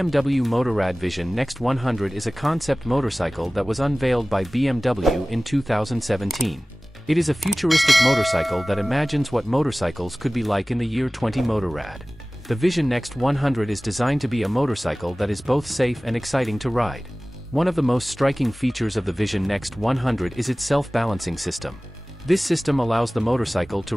BMW Motorrad Vision Next 100 is a concept motorcycle that was unveiled by BMW in 2017. It is a futuristic motorcycle that imagines what motorcycles could be like in the year 20 Motorrad. The Vision Next 100 is designed to be a motorcycle that is both safe and exciting to ride. One of the most striking features of the Vision Next 100 is its self-balancing system. This system allows the motorcycle to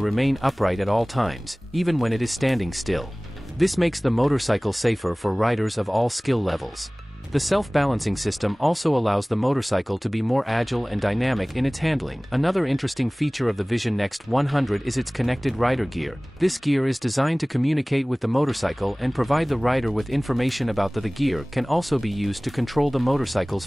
remain upright at all times, even when it is standing still. This makes the motorcycle safer for riders of all skill levels. The self-balancing system also allows the motorcycle to be more agile and dynamic in its handling. Another interesting feature of the Vision Next 100 is its connected rider gear. This gear is designed to communicate with the motorcycle and provide the rider with information about the, the gear can also be used to control the motorcycle's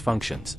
functions.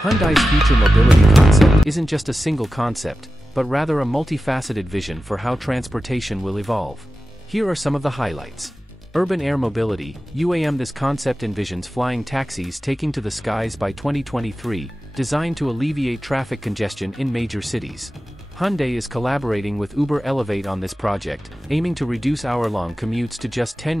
Hyundai's future mobility concept isn't just a single concept, but rather a multifaceted vision for how transportation will evolve. Here are some of the highlights. Urban Air Mobility, UAM This concept envisions flying taxis taking to the skies by 2023, designed to alleviate traffic congestion in major cities. Hyundai is collaborating with Uber Elevate on this project, aiming to reduce hour-long commutes to just 10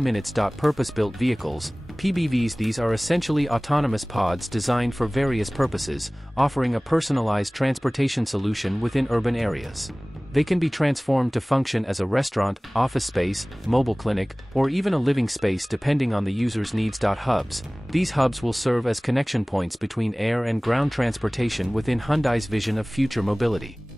minutes. Purpose-built vehicles, PBVs These are essentially autonomous pods designed for various purposes, offering a personalized transportation solution within urban areas. They can be transformed to function as a restaurant, office space, mobile clinic, or even a living space depending on the user's needs. Hubs. These hubs will serve as connection points between air and ground transportation within Hyundai's vision of future mobility.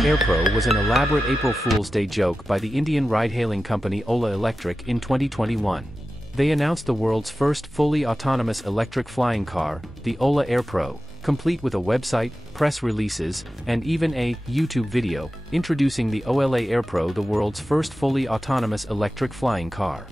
AirPro was an elaborate April Fool's Day joke by the Indian ride-hailing company Ola Electric in 2021. They announced the world's first fully autonomous electric flying car, the Ola AirPro, complete with a website, press releases, and even a YouTube video, introducing the OLA AirPro the world's first fully autonomous electric flying car.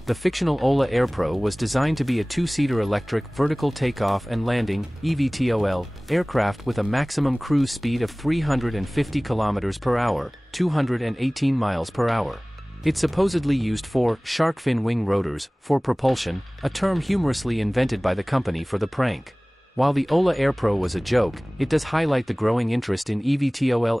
The fictional Ola AirPro was designed to be a two-seater electric vertical takeoff and landing (EVTOL) aircraft with a maximum cruise speed of 350 km per hour, 218 miles per hour. It supposedly used four shark fin wing rotors for propulsion, a term humorously invented by the company for the prank. While the Ola AirPro was a joke, it does highlight the growing interest in EVTOL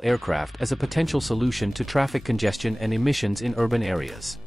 aircraft as a potential solution to traffic congestion and emissions in urban areas.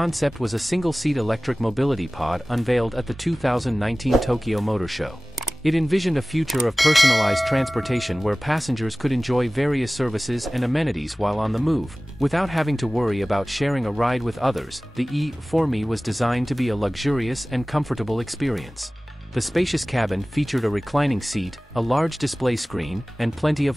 Concept was a single-seat electric mobility pod unveiled at the 2019 Tokyo Motor Show. It envisioned a future of personalized transportation where passengers could enjoy various services and amenities while on the move, without having to worry about sharing a ride with others. The E4Me was designed to be a luxurious and comfortable experience. The spacious cabin featured a reclining seat, a large display screen, and plenty of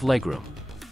legroom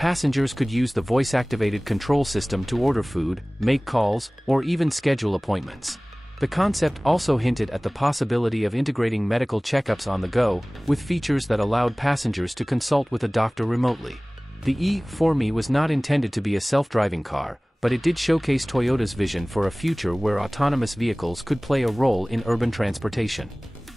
passengers could use the voice-activated control system to order food, make calls, or even schedule appointments. The concept also hinted at the possibility of integrating medical checkups on the go, with features that allowed passengers to consult with a doctor remotely. The E4Me was not intended to be a self-driving car, but it did showcase Toyota's vision for a future where autonomous vehicles could play a role in urban transportation.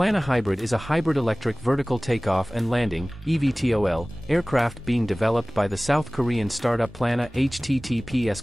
Plana Hybrid is a hybrid electric vertical takeoff and landing EVTOL, aircraft being developed by the South Korean startup Plana https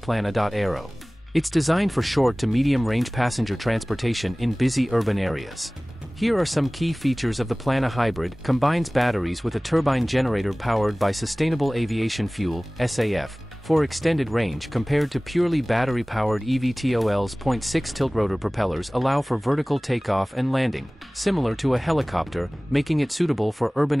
plana.aero. It's designed for short to medium-range passenger transportation in busy urban areas. Here are some key features of the Plana Hybrid, combines batteries with a turbine generator powered by Sustainable Aviation Fuel, SAF, for extended range compared to purely battery-powered EVTOL's .6 tilt tiltrotor propellers allow for vertical takeoff and landing, similar to a helicopter, making it suitable for urban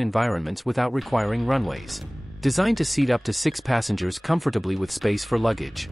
environments without requiring runways. Designed to seat up to six passengers comfortably with space for luggage.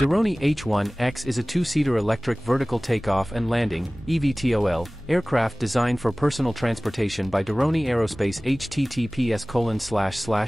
Doroni H-1X is a two-seater electric vertical takeoff and landing (eVTOL) aircraft designed for personal transportation by Doroni Aerospace https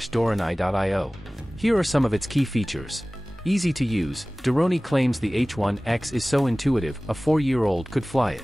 doroni.io. Here are some of its key features. Easy to use, Doroni claims the H-1X is so intuitive, a four-year-old could fly it.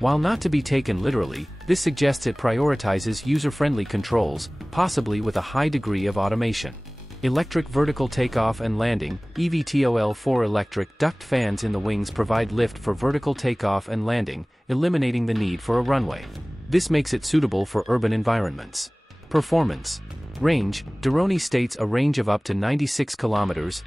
While not to be taken literally, this suggests it prioritizes user-friendly controls, possibly with a high degree of automation. Electric vertical takeoff and landing, EVTOL-4 electric duct fans in the wings provide lift for vertical takeoff and landing, eliminating the need for a runway. This makes it suitable for urban environments. Performance. Range, Doroni states a range of up to 96 kilometers,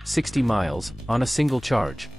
60 miles, on a single charge.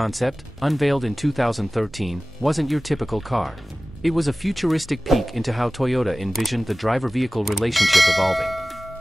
Concept, unveiled in 2013, wasn't your typical car. It was a futuristic peek into how Toyota envisioned the driver-vehicle relationship evolving.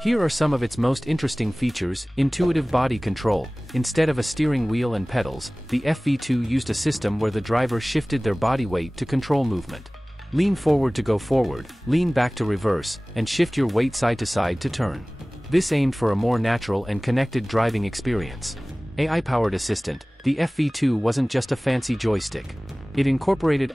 Here are some of its most interesting features, intuitive body control. Instead of a steering wheel and pedals, the FV2 used a system where the driver shifted their body weight to control movement. Lean forward to go forward, lean back to reverse, and shift your weight side to side to turn. This aimed for a more natural and connected driving experience. AI-powered assistant, the FV2 wasn't just a fancy joystick. It incorporated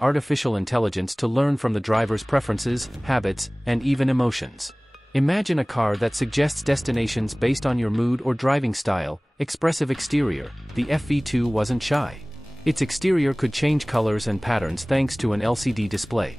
artificial intelligence to learn from the driver's preferences, habits, and even emotions. Imagine a car that suggests destinations based on your mood or driving style, expressive exterior, the FV2 wasn't shy. Its exterior could change colors and patterns thanks to an LCD display.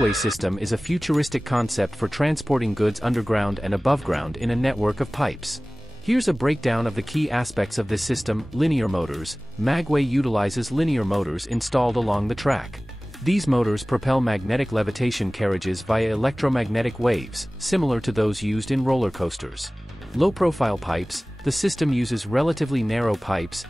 Magway system is a futuristic concept for transporting goods underground and above ground in a network of pipes. Here's a breakdown of the key aspects of this system, linear motors. Magway utilizes linear motors installed along the track. These motors propel magnetic levitation carriages via electromagnetic waves, similar to those used in roller coasters. Low-profile pipes, the system uses relatively narrow pipes,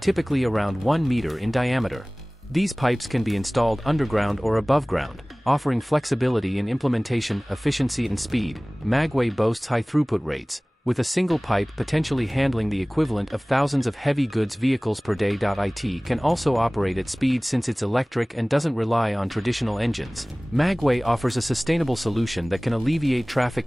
typically around 1 meter in diameter. These pipes can be installed underground or above ground, offering flexibility in implementation, efficiency and speed. Magway boasts high throughput rates, with a single pipe potentially handling the equivalent of thousands of heavy goods vehicles per day. It can also operate at speed since it's electric and doesn't rely on traditional engines. Magway offers a sustainable solution that can alleviate traffic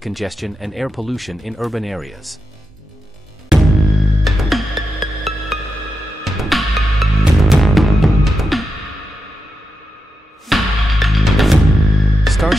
congestion and air pollution in urban areas.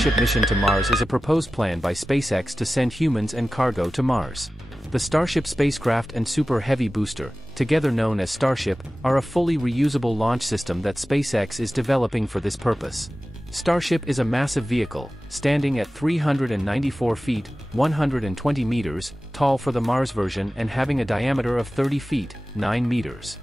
Starship mission to Mars is a proposed plan by SpaceX to send humans and cargo to Mars. The Starship spacecraft and Super Heavy booster, together known as Starship, are a fully reusable launch system that SpaceX is developing for this purpose. Starship is a massive vehicle, standing at 394 feet, 120 meters, tall for the Mars version and having a diameter of 30 feet, 9 meters.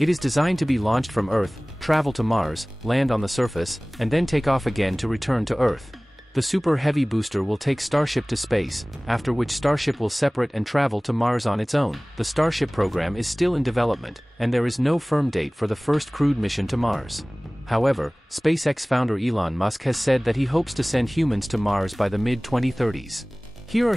It is designed to be launched from Earth, travel to Mars, land on the surface, and then take off again to return to Earth. The Super Heavy booster will take Starship to space, after which Starship will separate and travel to Mars on its own. The Starship program is still in development, and there is no firm date for the first crewed mission to Mars. However, SpaceX founder Elon Musk has said that he hopes to send humans to Mars by the mid-2030s. Here are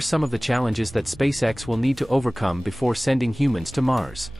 some of the challenges that SpaceX will need to overcome before sending humans to Mars.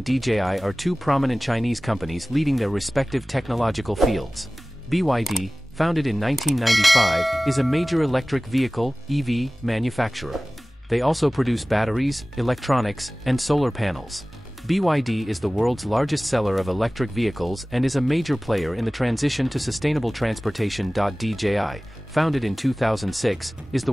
And DJI are two prominent Chinese companies leading their respective technological fields. BYD, founded in 1995, is a major electric vehicle EV, manufacturer. They also produce batteries, electronics, and solar panels. BYD is the world's largest seller of electric vehicles and is a major player in the transition to sustainable transportation. DJI, founded in 2006, is the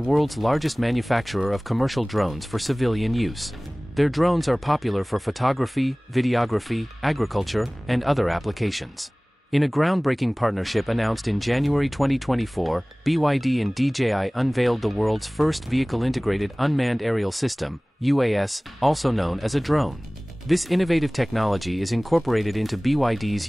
world's largest manufacturer of commercial drones for civilian use. Their drones are popular for photography, videography, agriculture, and other applications. In a groundbreaking partnership announced in January 2024, BYD and DJI unveiled the world's first vehicle-integrated unmanned aerial system, UAS, also known as a drone. This innovative technology is incorporated into BYD's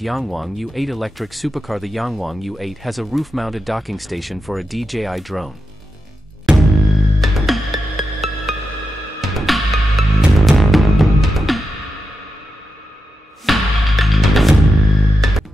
Yangwang U8 electric supercar. The Yangwang U8 has a roof-mounted docking station for a DJI drone.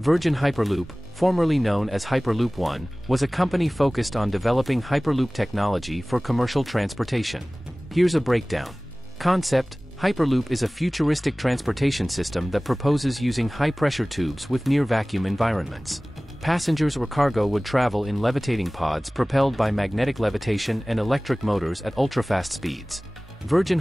Virgin Hyperloop, formerly known as Hyperloop One, was a company focused on developing Hyperloop technology for commercial transportation. Here's a breakdown. Concept Hyperloop is a futuristic transportation system that proposes using high pressure tubes with near vacuum environments. Passengers or cargo would travel in levitating pods propelled by magnetic levitation and electric motors at ultra-fast speeds. Virgin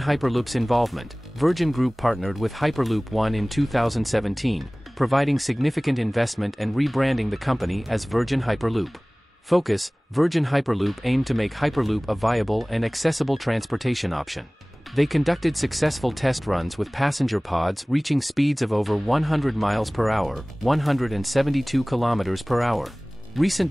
Hyperloop's involvement Virgin Group partnered with Hyperloop One in 2017, providing significant investment and rebranding the company as Virgin Hyperloop. Focus Virgin Hyperloop aimed to make Hyperloop a viable and accessible transportation option. They conducted successful test runs with passenger pods reaching speeds of over 100 miles per hour, 172 kilometers per hour. Recent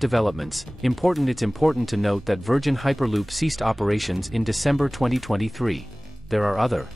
developments, important It's important to note that Virgin Hyperloop ceased operations in December 2023. There are other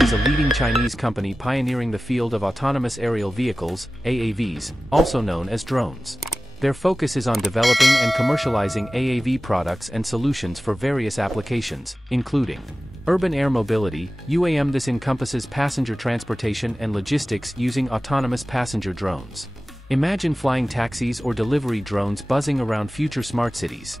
Chinese company pioneering the field of autonomous aerial vehicles, AAVs, also known as drones. Their focus is on developing and commercializing AAV products and solutions for various applications, including urban air mobility, UAM. This encompasses passenger transportation and logistics using autonomous passenger drones. Imagine flying taxis or delivery drones buzzing around future smart cities.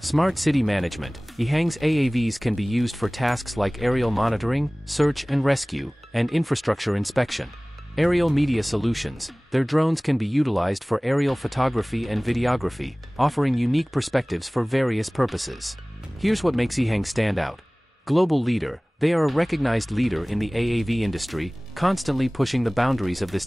Smart City Management, EHang's AAVs can be used for tasks like aerial monitoring, search and rescue, and infrastructure inspection. Aerial Media Solutions, their drones can be utilized for aerial photography and videography, offering unique perspectives for various purposes. Here's what makes EHang stand out. Global leader, they are a recognized leader in the AAV industry, constantly pushing the boundaries of this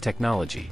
technology.